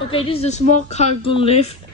Okay, this is a small cargo lift.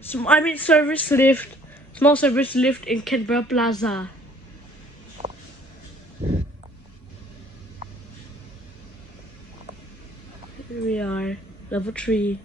Some, I mean service lift. Small service lift in Canberra Plaza. Here we are, level three.